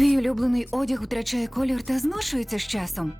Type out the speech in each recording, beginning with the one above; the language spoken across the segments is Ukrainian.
Твій улюблений одяг втрачає колір та зношується з часом.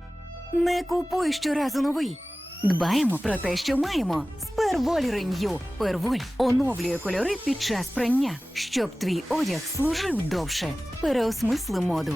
Не купуй щоразу новий. Дбаємо про те, що маємо. з Перволь Renew. Перволь оновлює кольори під час прання, щоб твій одяг служив довше. Переосмисли моду.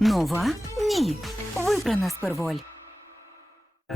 Нова? Ні. Випрана з перволь.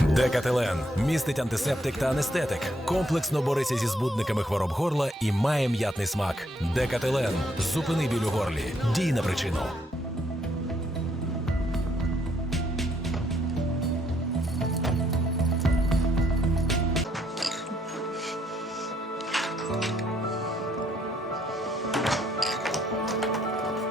Декателен містить антисептик та анестетик. Комплексно бореться зі збудниками хвороб горла і має м'ятний смак. Декателен зупини біль у горлі. Дій на причину.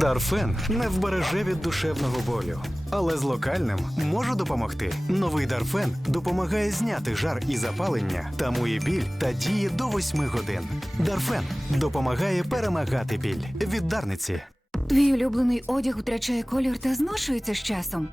Дарфен не вбереже від душевного болю, але з локальним може допомогти. Новий Дарфен допомагає зняти жар і запалення, тамує біль та діє до 8 годин. Дарфен допомагає перемагати біль від Дарниці. Твій улюблений одяг втрачає колір та зношується з часом.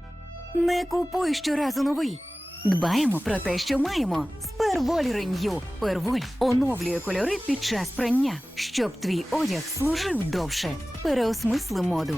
Не купуй щоразу новий. Дбаємо про те, що маємо. Перволь Renew. Перволь оновлює кольори під час прання, щоб твій одяг служив довше. Переосмисли моду.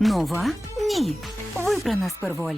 Нова? Ні. Випрана з перволь.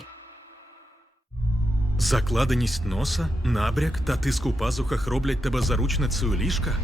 Закладеність носа, набряк та тиск у пазухах роблять тебе заручницею ліжка.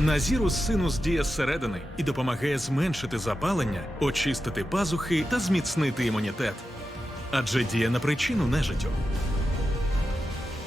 Назірус синус діє зсередини і допомагає зменшити запалення, очистити пазухи та зміцнити імунітет. Адже діє на причину нежиттю.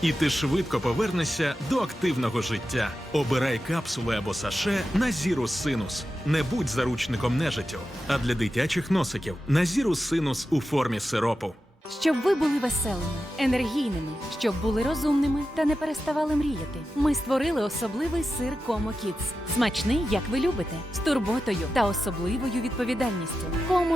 І ти швидко повернешся до активного життя. Обирай капсули або саше Назірус синус. Не будь заручником нежиттю. А для дитячих носиків Назірус синус у формі сиропу. Щоб ви були веселими, енергійними, щоб були розумними та не переставали мріяти. Ми створили особливий сир Комо Kids. Смачний, як ви любите, з турботою та особливою відповідальністю. Комо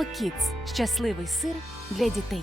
Kids – щасливий сир для дітей.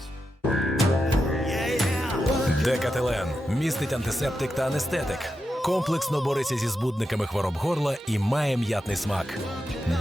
Декателен містить антисептик та анестетик. Комплексно бореться зі збудниками хвороб горла і має м'ятний смак.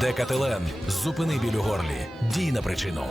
Декателен зупини біль у горлі. Дій на причину.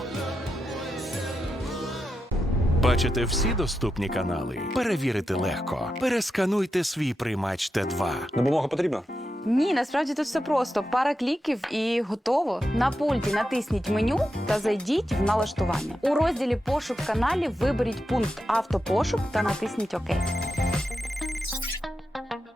Бачите всі доступні канали. Перевірити легко. Перескануйте свій приймач Т2. Допомога потрібна? Ні, насправді тут все просто. Пара кліків і готово. На пульті натисніть меню та зайдіть в налаштування. У розділі Пошук каналів виберіть пункт Автопошук та натисніть ОК.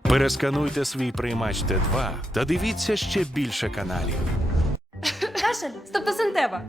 Перескануйте свій приймач Т2 та дивіться ще більше каналів. Кашель, стопосинтева.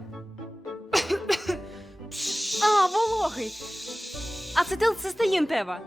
а, вологий. Ацетилцистеїнтева.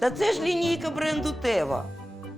Та це ж лінійка бренду Тева.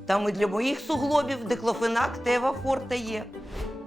Там і для моїх суглобів диклофенак Тева Форте є.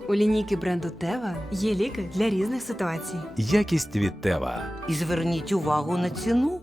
У лінійки бренду Тева є ліки для різних ситуацій. Якість від Тева. І зверніть увагу на ціну.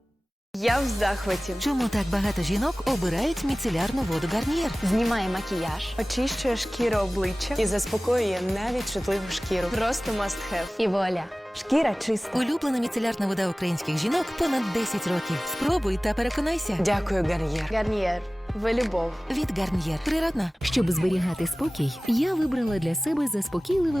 Я в захваті. Чому так багато жінок обирають міцелярну воду Гарнієр? Знімає макіяж, очищує шкіру обличчя і заспокоює навіть чутливу шкіру. Просто must have. І вуаля. Шкіра чиста. Улюблена міцелярна вода українських жінок понад 10 років. Спробуй та переконайся. Дякую, Гарнієр. Гарнієр. Ви любов. Від Гарнієр. Природна. Щоб зберігати спокій, я вибрала для себе заспокійливе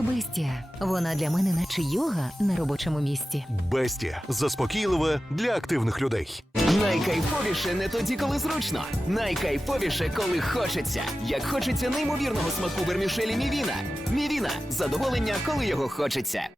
бестія. Вона для мене, наче йога на робочому місці. Бестія заспокійливе для активних людей. Найкайфовіше не тоді, коли зручно. Найкайфовіше, коли хочеться. Як хочеться неймовірного смаку вермішелі Мівіна. Мівіна задоволення, коли його хочеться.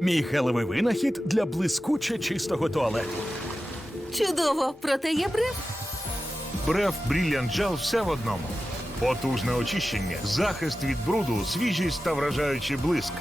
Мій гелевий винахід для блискуче чистого туалету. Чудово! Проте є бриф. Бреф Brilliant Gel все в одному. Потужне очищення, захист від бруду, свіжість та вражаючий блиск.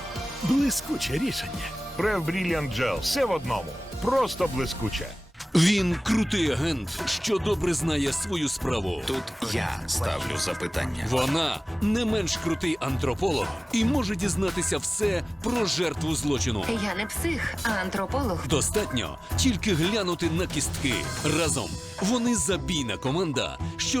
Блискуче рішення. Бреф Brilliant Gel все в одному. Просто блискуче. Він крутий агент, що добре знає свою справу. Тут я ставлю запитання. Вона не менш крутий антрополог і може дізнатися все про жертву злочину. Я не псих, а антрополог. Достатньо тільки глянути на кістки. Разом вони забійна команда, що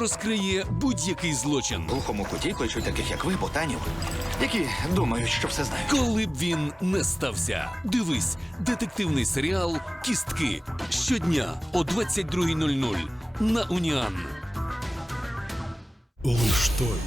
розкриє будь-який злочин. Глухому куті кличуть таких, як ви, ботанів, які думають, що все знають. Коли б він не стався, дивись детективний серіал Кістки щодня о 22.00 на Уніан. Лиш той,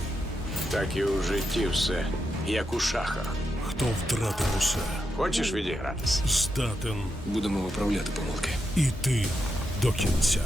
Так і у житті все, як у шахах. хто втратив усе, Хочеш відігратися? Здатен Будемо виправляти помилки. іти до кінця.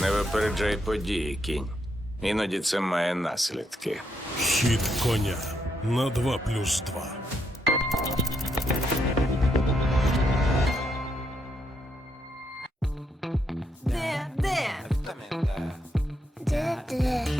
Не випереджай події, кінь. Іноді це має наслідки. Хід коня на 2 плюс 2.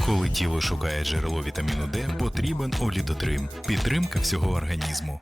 Коли тіло шукає джерело вітаміну Д, потрібен олідотрим. Підтримка всього організму.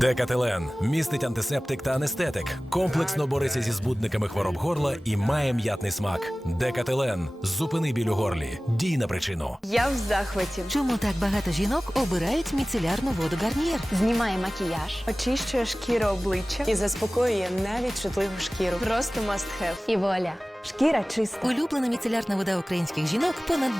Декателен містить антисептик та анестетик. Комплексно бореться зі збудниками хвороб горла і має м'ятний смак. Декателен зупини біль у горлі. Дій на причину. Я в захваті. Чому так багато жінок обирають міцелярну воду Гарнієр? Знімає макіяж, очищує шкіру обличчя і заспокоює навіть чутливу шкіру. Просто must have. І вуаля. Шкіра чиста. Улюблена міцелярна вода українських жінок понад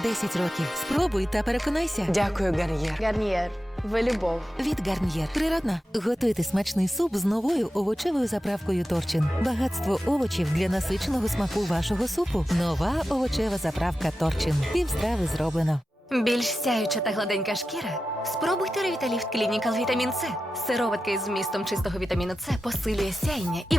10 років. Спробуй та переконайся. Дякую, Гарнієр. Гарнієр. Ви любов. Від Гарнієр. Природна. Готуйте смачний суп з новою овочевою заправкою Торчин. Багатство овочів для насиченого смаку вашого супу. Нова овочева заправка Торчин. Півстрави зроблено. Більш сяюча та гладенька шкіра. Спробуйте Revitalift Clinical Vitamin C. Сироватка із змістом чистого вітаміну С посилює сяєння і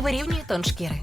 вирівнює тон шкіри.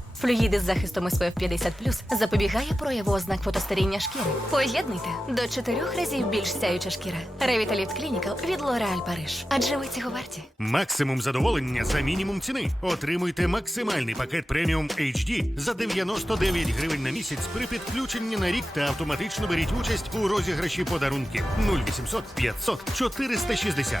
Флюїди з захистом SPF 50 запобігає прояву ознак фотостаріння шкіри. Поєднуйте до чотирьох разів більш сяюча шкіра. Revitalift Clinical від L'Oréal Paris. Адже ви цього варті. Максимум задоволення за мінімум ціни. Отримуйте максимальний пакет преміум HD за 99 гривень на місяць при підключенні на рік та автоматично беріть участь у розіграші подарунків 0800 500 460.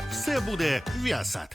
Все буде Віасад.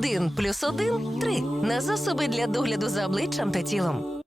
Один плюс один три на засоби для догляду за обличчям та тілом.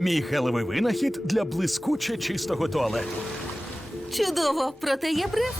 Мій гелевий винахід для блискуче чистого туалету. Чудово, проте є бриф.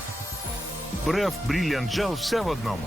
Бреф Brilliant Gel все в одному.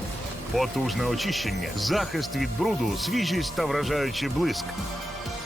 Потужне очищення, захист від бруду, свіжість та вражаючий блиск.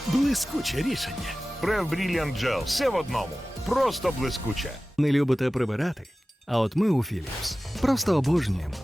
Блискуче рішення. Бреф Brilliant Gel все в одному. Просто блискуче. Не любите прибирати? А от ми у Філіпс просто обожнюємо.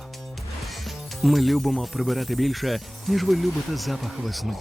Ми любимо прибирати більше, ніж ви любите запах весни.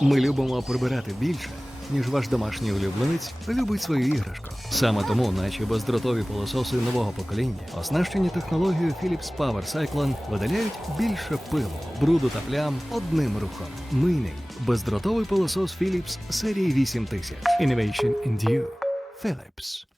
Ми любимо прибирати більше, ніж ваш домашній улюбленець любить свою іграшку. Саме тому наші бездротові пилососи нового покоління, оснащені технологією Philips Power Cyclone, видаляють більше пилу, бруду та плям одним рухом. Мийний бездротовий пилосос Philips серії 8000. Innovation in you. Philips.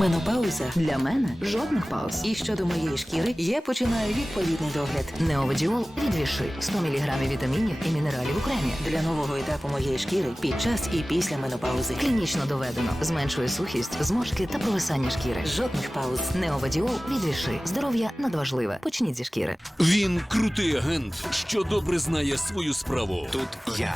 Менопауза для мене жодних пауз. І щодо моєї шкіри я починаю відповідний догляд. Неовидіол від Віши 100 мг вітамінів і мінералів у кремі для нового етапу моєї шкіри під час і після менопаузи. Клінічно доведено. Зменшує сухість, зморшки та провисання шкіри. Жодних пауз. Неовидіол від Віши. Здоров'я надважливе. Почніть зі шкіри. Він крутий агент, що добре знає свою справу. Тут я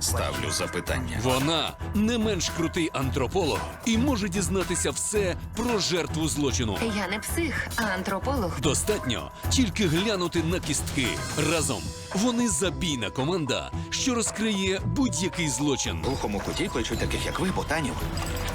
ставлю запитання. Вона не менш крутий антрополог і може дізнатися все про жертву злочину. Я не псих, а антрополог. Достатньо тільки глянути на кістки. Разом вони забійна команда, що розкриє будь-який злочин. В глухому куті кличуть таких, як ви, ботанів,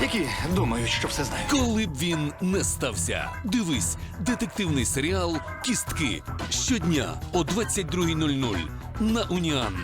які думають, що все знають. Коли б він не стався, дивись детективний серіал Кістки щодня о 22.00 на Уніан.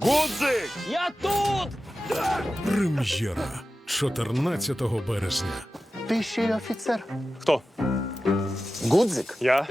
Гудзик! Я тут! Прем'єра 14 березня. Ти ще й офіцер. Хто? Гудзик? Я.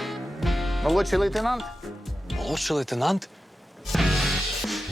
Молодший лейтенант? Молодший лейтенант.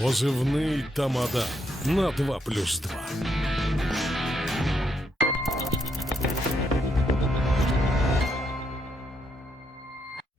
Позивний тамада на 2 плюс 2.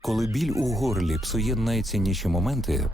Коли біль у горлі псує найцінніші моменти,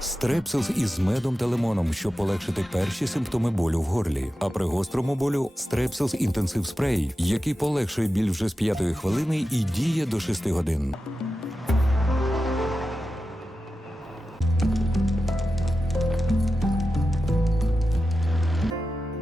стрепсилс із медом та лимоном, щоб полегшити перші симптоми болю в горлі. А при гострому болю стрепсилс інтенсив спрей, який полегшує біль вже з п'ятої хвилини і діє до 6 годин.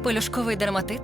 Полюшковий дерматит?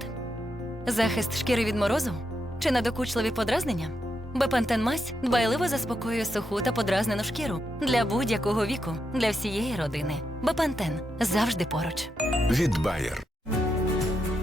Захист шкіри від морозу? Чи надокучливі подразнення? Бепантен мазь дбайливо заспокоює суху та подразнену шкіру для будь-якого віку, для всієї родини. Бепантен завжди поруч. Від Bayer.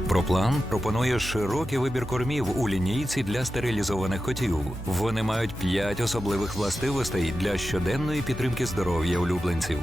Проплан пропонує широкий вибір кормів у лінійці для стерилізованих котів. Вони мають п'ять особливих властивостей для щоденної підтримки здоров'я улюбленців.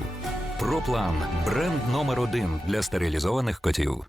Проплан бренд номер один для стерилізованих котів.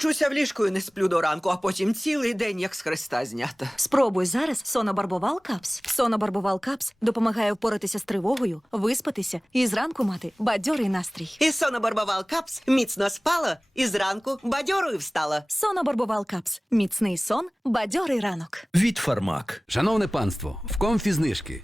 Кручуся в ліжку і не сплю до ранку, а потім цілий день як з хреста знята. Спробуй зараз сонобарбовал капс. Сонобарбовал капс допомагає впоратися з тривогою, виспатися і зранку мати бадьорий настрій. І сонобарбовал капс міцно спала і зранку бадьорою встала. Сонобарбовал капс. Міцний сон, бадьорий ранок. Від Фармак. Шановне панство, в комфі знижки.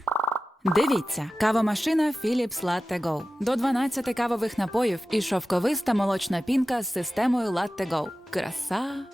Дивіться, кавомашина Philips Latte Go. До 12 кавових напоїв і шовковиста молочна пінка з системою Latte Go. Краса.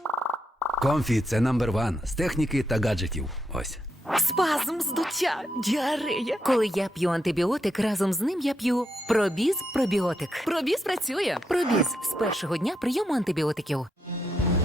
Комфі це номер ван з техніки та гаджетів. Ось. Спазм, здуття, діарея. Коли я п'ю антибіотик, разом з ним я п'ю пробіз пробіотик. Пробіз працює. Пробіз з першого дня прийому антибіотиків.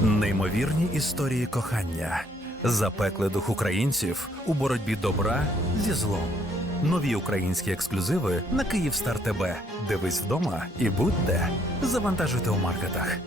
Неймовірні історії кохання, запеклий дух українців у боротьбі добра зі злом. Нові українські ексклюзиви на Київстар ТБ. Дивись вдома і будь де. Завантажуйте у маркетах.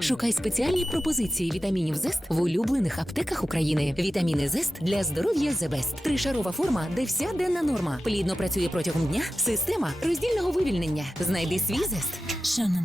Шукай спеціальні пропозиції вітамінів ЗЕСТ в улюблених аптеках України. Вітаміни ЗЕСТ для здоров'я The Best. Тришарова форма, де вся денна норма. Плідно працює протягом дня. Система роздільного вивільнення. Знайди свій ЗЕСТ.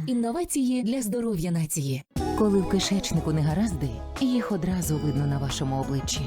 Інновації для здоров'я нації. Коли в кишечнику негаразди, їх одразу видно на вашому обличчі.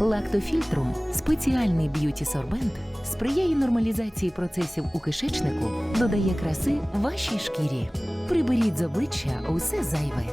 Лактофільтрум спеціальний б'юті-сорбент сприяє нормалізації процесів у кишечнику, додає краси вашій шкірі. Приберіть з обличчя усе зайве.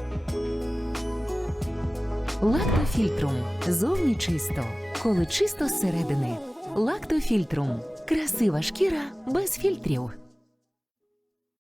Лактофільтрум зовні чисто, коли чисто зсередини. Лактофільтрум красива шкіра без фільтрів.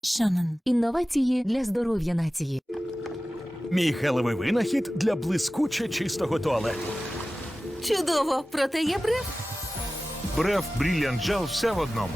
Шанан. Інновації для здоров'я нації. Мій гелевий винахід для блискуче чистого туалету. Чудово! Проте є бреф. Бреф Brilliant Gel все в одному.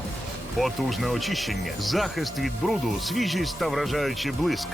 Потужне очищення, захист від бруду, свіжість та вражаючий блиск.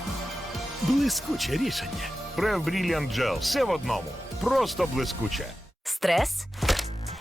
Блискуче рішення. Бреф Brilliant Gel все в одному. Просто блискуче. Стрес?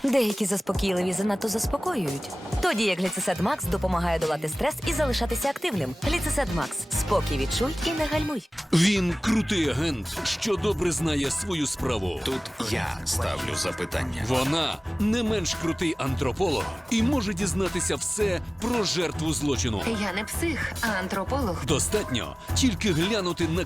Деякі заспокійливі занадто заспокоюють. Тоді як гліцесед Макс допомагає долати стрес і залишатися активним. Гліцесед Макс. Спокій відчуй і не гальмуй. Він крутий агент, що добре знає свою справу. Тут я ставлю запитання. Вона не менш крутий антрополог і може дізнатися все про жертву злочину. Я не псих, а антрополог. Достатньо тільки глянути на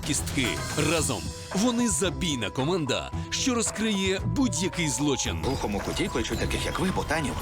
кістки. Разом вони забійна команда, що розкриє будь-який злочин. В глухому куті кличуть таких, як ви, ботанів,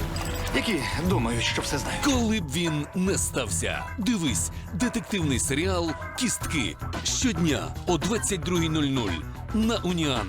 які думають, що все знають. Коли б він не стався, дивись детективний серіал Кістки щодня о 22.00 на Уніан.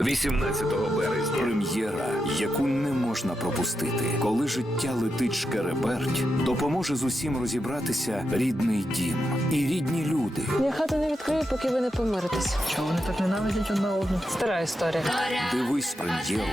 18 березня прем'єра, яку не можна пропустити. Коли життя летить шкереберть, допоможе з усім розібратися рідний дім і рідні люди. Я хату не відкрию, поки ви не помиритесь. Чого вони так ненавидять одна одну? Стара історія. Дивись прем'єру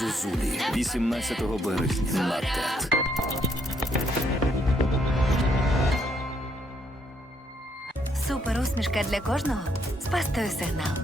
Зозулі 18 березня на ТЕТ. Супер усмішка для кожного з пастою сигнал.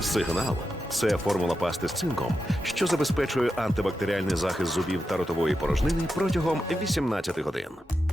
Сигнал це формула пасти з цинком, що забезпечує антибактеріальний захист зубів та ротової порожнини протягом 18 годин.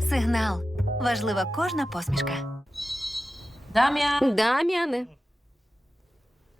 Сигнал. Важлива кожна посмішка. Дам'ян. Дам'яне.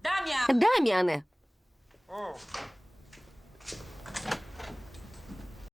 Дам'ян. Дам'яне.